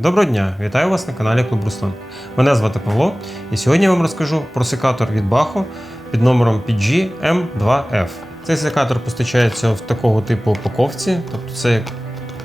Доброго дня! Вітаю вас на каналі Клуб Руслан. Мене звати Павло, і сьогодні я вам розкажу про секатор від Bacho під номером PG M2F. Цей секатор постачається в такого типу упаковці, тобто це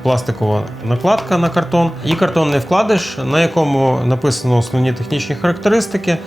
пластикова накладка на картон і картонний вкладиш, на якому написано основні технічні характеристики,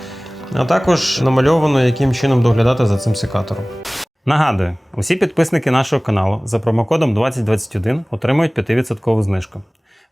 а також намальовано, яким чином доглядати за цим секатором. Нагадую, усі підписники нашого каналу за промокодом 2021 отримують 5% знижку.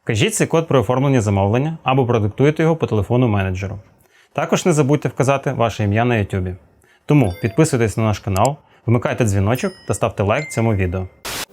Вкажіть цей код при оформленні замовлення або продиктуйте його по телефону менеджеру. Також не забудьте вказати ваше ім'я на YouTube. Тому підписуйтесь на наш канал, вмикайте дзвіночок та ставте лайк цьому відео.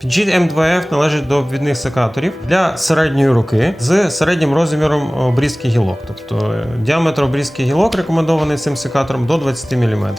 PG M2F належить до обвідних секаторів для середньої руки з середнім розміром обрізки гілок. Тобто е, діаметр обрізки гілок рекомендований цим секатором до 20 мм.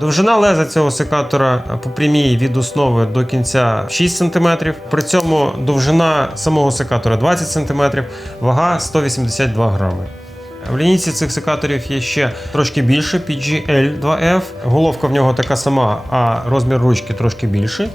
Довжина леза цього секатора по прямій від основи до кінця 6 см. При цьому довжина самого секатора 20 см, вага 182 грами. В лінійці цих секаторів є ще трошки більше PGL2F. Головка в нього така сама, а розмір ручки трошки більший.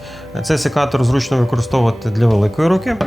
Цей секатор зручно використовувати для великої руки.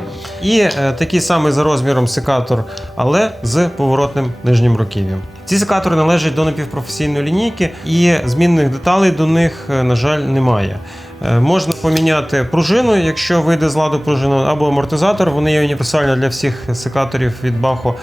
І е, такий самий за розміром секатор, але з поворотним нижнім руків'ям. Ці секатори належать до напівпрофесійної лінійки, і змінних деталей до них, е, на жаль, немає. Е, Можна поміняти пружину, якщо вийде з ладу пружину, або амортизатор. Вони є універсальні для всіх секаторів від баху.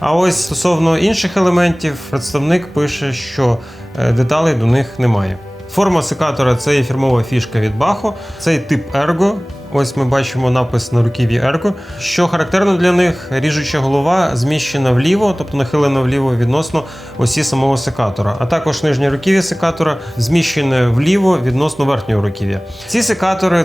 А ось стосовно інших елементів, представник пише, що е, деталей до них немає. Форма секатора це є фірмова фішка від баху, Цей тип Ergo. Ось ми бачимо напис на руків'ї Ergo. Що характерно для них, ріжуча голова зміщена вліво, тобто нахилена вліво відносно осі самого секатора. А також нижнє руків'я секатора зміщене вліво відносно верхнього руків'я. Ці секатори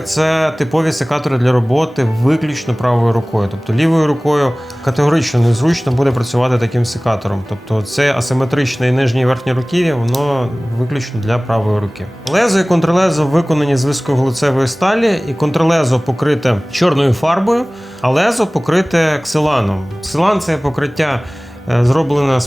це типові секатори для роботи виключно правою рукою. Тобто лівою рукою категорично незручно буде працювати таким секатором. Тобто це асиметричне і нижнє і верхнє руків'я, воно виключно для правої руки. Лезо і контрлезо виконані з високоглицевої сталі, і контрлезо покрите чорною фарбою, а лезо покрите ксиланом. Ксилан це покриття е, зроблене з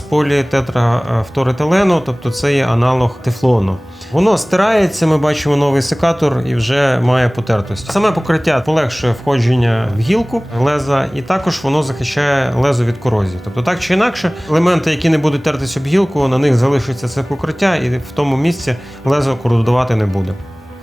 політетрафторетилену, тобто це є аналог тефлону. Воно стирається, ми бачимо новий секатор і вже має потертості. Саме покриття полегшує входження в гілку леза, і також воно захищає лезо від корозії. Тобто, так чи інакше, елементи, які не будуть тертись об гілку, на них залишиться це покриття, і в тому місці лезо кородувати не буде.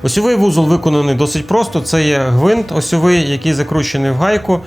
Осьовий вузол виконаний досить просто. Це є гвинт осьовий, який закручений в гайку.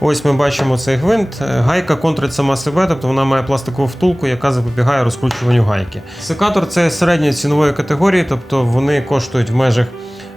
Ось ми бачимо цей гвинт. Гайка контрить сама себе, тобто вона має пластикову втулку, яка запобігає розкручуванню гайки. Секатор це середньої цінової категорії, тобто вони коштують в межах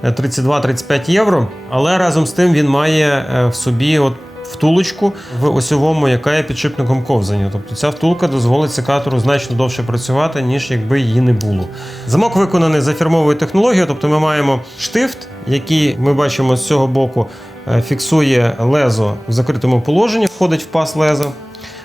32-35 євро. Але разом з тим він має е, в собі от втулочку в осьовому, яка є підшипником ковзання. Тобто ця втулка дозволить секатору значно довше працювати, ніж якби її не було. Замок виконаний за фірмовою технологією, тобто ми маємо штифт, який ми бачимо з цього боку, е, фіксує лезо в закритому положенні, входить в пас леза.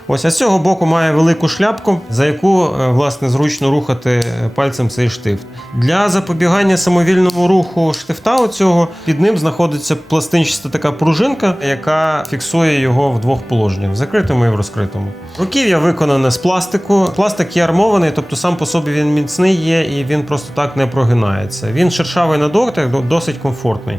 Ось а з цього боку має велику шляпку, за яку е, власне зручно рухати е, пальцем цей штифт. Для запобігання самовільному руху штифта оцього під ним знаходиться пластинчаста така пружинка, яка фіксує його в двох положеннях: в закритому і в розкритому. Руків'я виконане з пластику. Пластик є армований, тобто сам по собі він міцний є і він просто так не прогинається. Він шершавий на дотик, досить комфортний.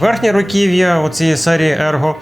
Верхнє руків'я оцієї серії Ergo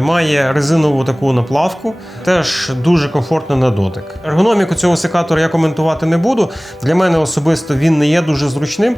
Має резинову таку наплавку, теж дуже комфортно на дотик. Ергономіку цього секатора я коментувати не буду. Для мене особисто він не є дуже зручним,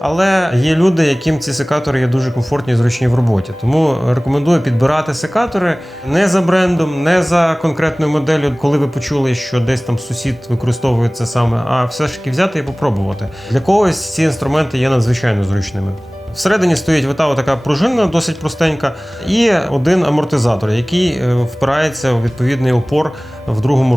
але є люди, яким ці секатори є дуже комфортні і зручні в роботі. Тому рекомендую підбирати секатори не за брендом, не за конкретною моделлю, коли ви почули, що десь там сусід використовує це саме, а все ж таки взяти і попробувати. Для когось ці інструменти є надзвичайно зручними. Всередині стоїть вита така пружина, досить простенька, і один амортизатор, який е, впирається у відповідний опор в другому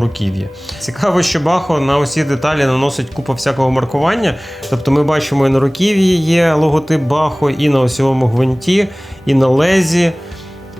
руків'ї. Цікаво, що Бахо на усі деталі наносить купу всякого маркування. Тобто ми бачимо і на руків'ї є логотип Бахо, і на осьовому гвинті, і на лезі,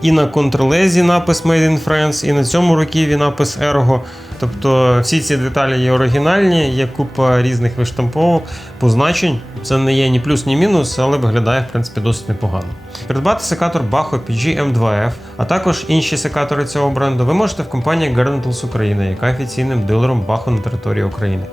і на контрлезі напис Made in France, і на цьому руків'ї напис Ergo. Тобто всі ці деталі є оригінальні, є купа різних виштамповок, позначень. Це не є ні плюс, ні мінус, але виглядає в принципі досить непогано. Придбати секатор Bacho PG M2F, а також інші секатори цього бренду ви можете в компанії Garden Україна, яка офіційним дилером Bacho на території України.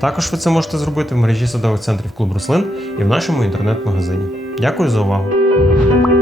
Також ви це можете зробити в мережі садових центрів Клуб Руслин і в нашому інтернет-магазині. Дякую за увагу!